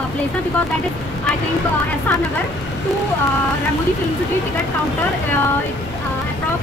uh, uh, uh, ticket counter uh, it, uh, approx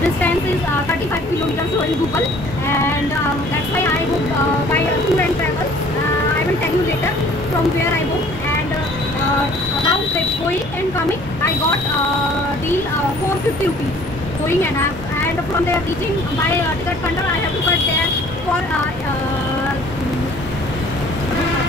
distance is uh, 35 kilometers so in Google and uh, that's why I booked uh, by tour and travel. Uh, I will tell you later from where I booked and uh, uh, about the going and coming I got uh, deal uh, 450 rupees going and up and from there reaching by uh, ticket counter I have to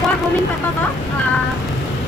for roaming purpose uh,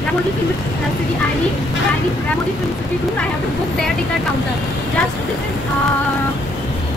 Ramoji Film City I mean I mean Ramoji Film City tour I have to book their ticket counter. Just this is uh,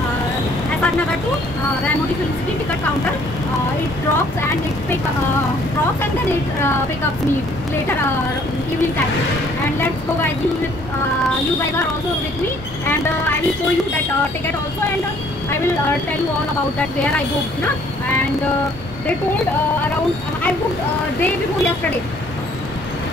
uh, SR Nagar to uh, Ramoji Film City ticket counter. Uh, it drops and it pick uh, drops and then it uh, pick up me later uh, evening time. And let's go guys you with, uh, you guys are also with me. And uh, I will show you that uh, ticket also and uh, I will uh, tell you all about that where I booked na? and uh, they told uh, around I booked uh, day before yesterday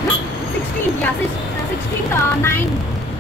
no 16 yeah uh, 16 uh, 9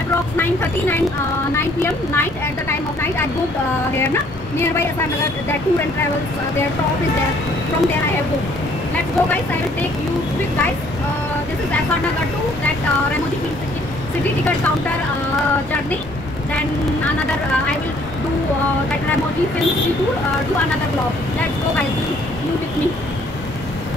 approx 9:30 9 uh, 9 pm night at the time of night I booked uh, here na nearby SR Nagar that tour and travels uh, their top is there from there I have booked let's go guys I will take you with guys uh, this is SR Nagar to that uh, Ramoji Film City, city ticket counter uh, journey then another uh, I will do uh, that Ramoji Film City tour uh, to another vlog let's go guys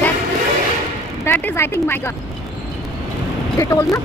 that, that is I think my car. They told na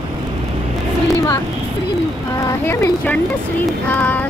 Srinivas, Sri, uh, here mentioned Sri, uh,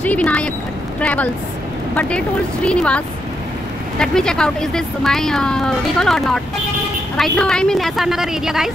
Sri Vinayak Travels, but they told Srinivas. Let me check out is this my uh, vehicle or not. Right now I'm in SR Nagar area guys,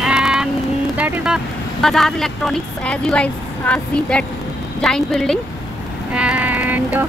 and that is the Bajaj Electronics as you guys uh, see that giant building, and. Uh,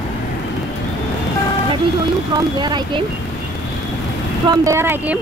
let me show you from where I came. From there I came,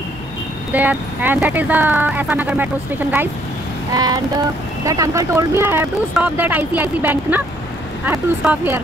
there, and that is the SR Nagar metro station, guys. And uh, that uncle told me I have to stop that ICIC bank, na? I have to stop here.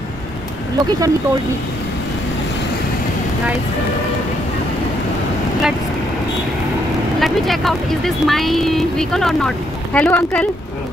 Location he told me. Guys, we check out is this my vehicle or not? Hello uncle. Hello.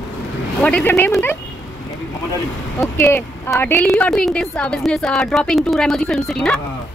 What is your name uncle? Okay. Uh, daily you are doing this uh, business uh, dropping to Ramoji Film City, na?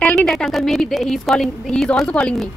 Tell me that uncle. Maybe he is calling. He is also calling me.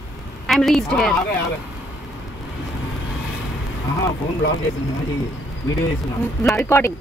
I am reached here. phone block video recording.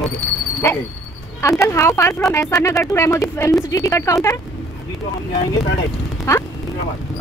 Okay. Okay. Uncle how far from S R Nagar to Ramoji film city ticket counter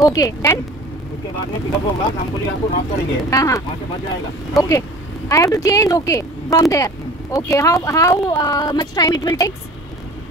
okay done okay I to change okay from there okay how much time it will takes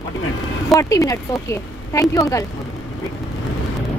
40 minute minutes okay thank you uncle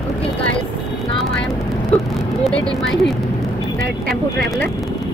okay guys now I am loaded in my that traveller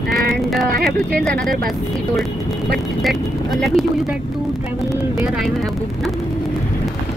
and I have to change another bus he told but that uh, let me show you that to travel where I have booked. Na?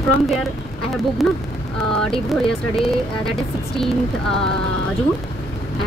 From where I have booked, na? Uh, day before yesterday. Uh, that is 16th uh, June,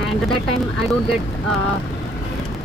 and that time I don't get. Uh,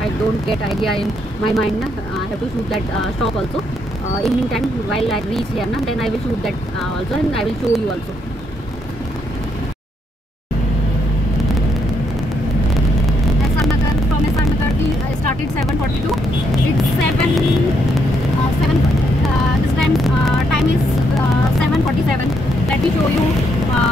I don't get idea in my mind. Na? I have to shoot that uh, stop also. Uh, evening time while I reach here, na? then I will shoot that uh, also and I will show you also.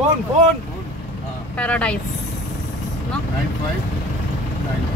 Phone phone. Paradise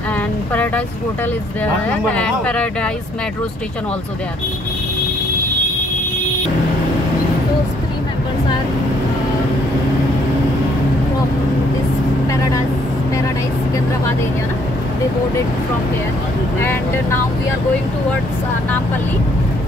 and Paradise hotel is there and Paradise metro station also there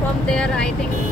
From there, from think I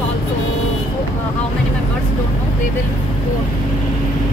uh, how many members? Don't know. They will go.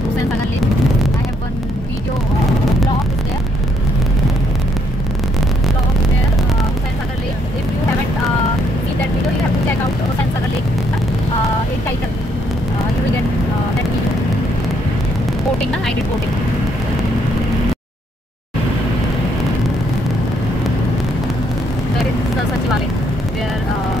where uh,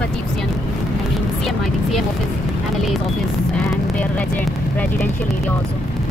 Sajib I mean CM, I think CM office, MLA's office and their residential area also.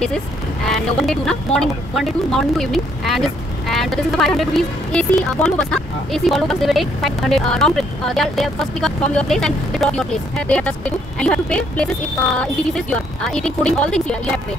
Uh, 10 places, and uh, one day tour, na? morning, one day tour, morning to evening, and this, and this is the 500 rupees AC uh, Volvo bus, na? Ah. AC Volvo bus. They will take 500 uh, round trip. Uh, they are they are first pick up from your place and they drop your place. Uh, They are just pay to, and you have to pay places if uh, in places you are uh, eating, fooding, all things you, you have to pay.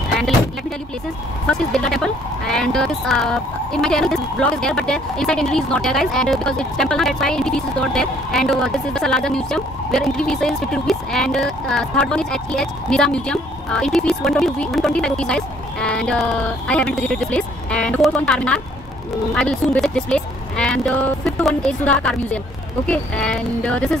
And let, let me tell you places. First is Birla Temple, and uh, this uh, in my channel this vlog is there, but the inside entry is not there, guys. And uh, because it's temple, na, that's why entry fees is not there. And uh, this is the Salaja Museum, where entry fees is 50 rupees, and uh, uh, third one is HEH Nizam Museum. Uh, entry fees 120 rupees, 125 rupees, guys. And uh, I haven't visited this place. And the fourth one Tarminar. Mm, I will soon visit this place. And uh, fifth one is Sudha Car Museum. Okay, and uh, this is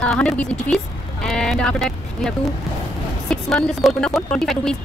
uh, 100 rupees entry fees. And after that we have to six one this Golconda Fort 25 rupees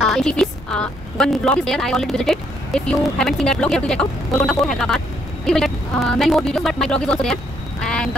uh, entry fees. Uh, one blog is there. I already visited. If you haven't seen that blog, you have to check out Golconda Fort, Hyderabad. You will get many more videos, but my blog is also there. And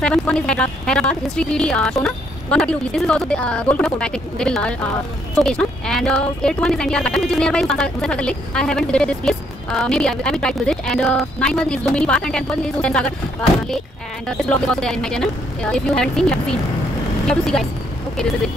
seventh one is Hyderabad History 3D uh, Shona. 130 rupees. This is also the uh, Golconda Fort. I think they will uh, uh, showcase. No? And uh, eighth one is NTR Ghatan, which is nearby Hussain Lake. I haven't visited this place. Uh, maybe I will, I will try to visit. And uh, ninth one is Lumini Park, and tenth one is Hussain Sagar uh, Lake. And uh, this blog is also there in my channel. Uh, if you haven't seen, you have to see. You have to see, guys. Okay, this is it.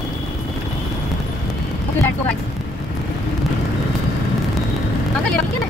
Okay, let's go, guys. Uncle, ये रखिए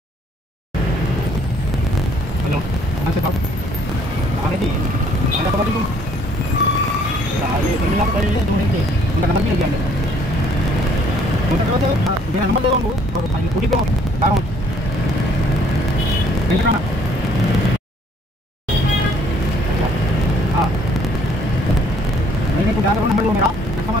Ini tu darong nama dia merah. Sama.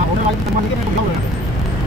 Ah, orang lagi teman lagi ni tu jauh.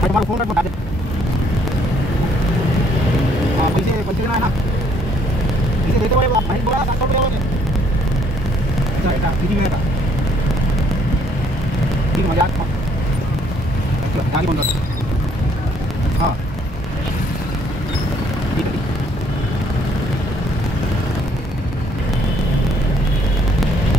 Ada baru phone ada.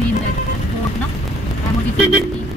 seen that board, no? Ramodification.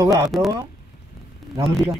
होगा आप लोगों? राम जी का।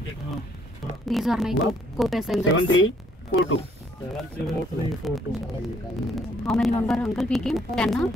How many member uncle we came ten ना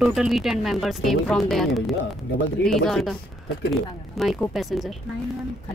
total we ten members came from there these are the micro passenger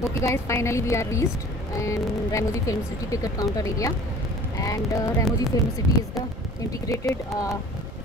okay guys finally we are reached and Ramoji film city ticket counter area and Ramoji film city is the integrated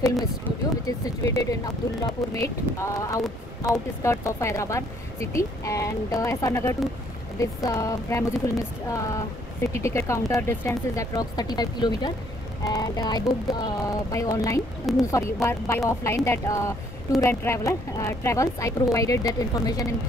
film studio which is situated in Abdullapur Mate uh, out outskirts of Hyderabad city. And uh, SR Nagar to this uh, Ramoji Film uh, City ticket counter distance is approx 35 kilometer. And uh, I booked uh, by online sorry by, offline that uh, tour and traveler travels. I provided that information in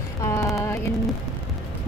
in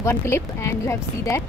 one clip and you have see that.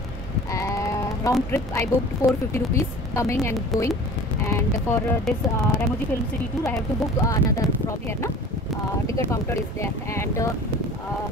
Round trip I booked 450 rupees coming and going and for this uh, Ramoji Film City tour I have to book uh, another from here na? Uh, ticket counter is there. And uh,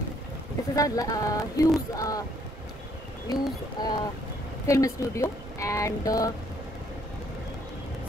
this is a huge huge film studio. And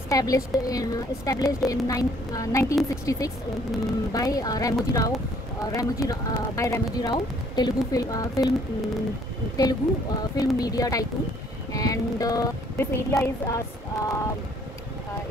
established in established in nine, uh, 1966 um, by Ramoji Rao Ramoji uh, by Ramoji Rao Telugu film uh, film um, Telugu uh, film media tycoon and this area is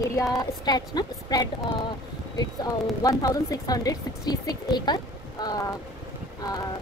area stretch na, spread uh, it's uh, 1666 acre uh,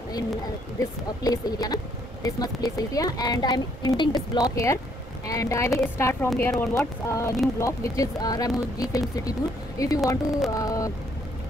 in this place area na, this much place area. And I'm ending this block here. And I will start from here onwards uh, new block which is uh, Ramoji Film City tour. If you want to uh,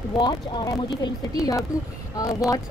watch uh, Ramoji Film City you have to watch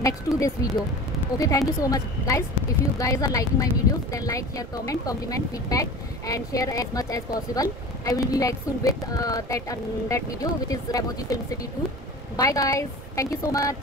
next to this video. Okay thank you so much guys. If you guys are liking my videos then like share comment compliment feedback and share as much as possible. I will be back soon with uh, that um, that video which is Ramoji Film City tour bye guys. Thank you so much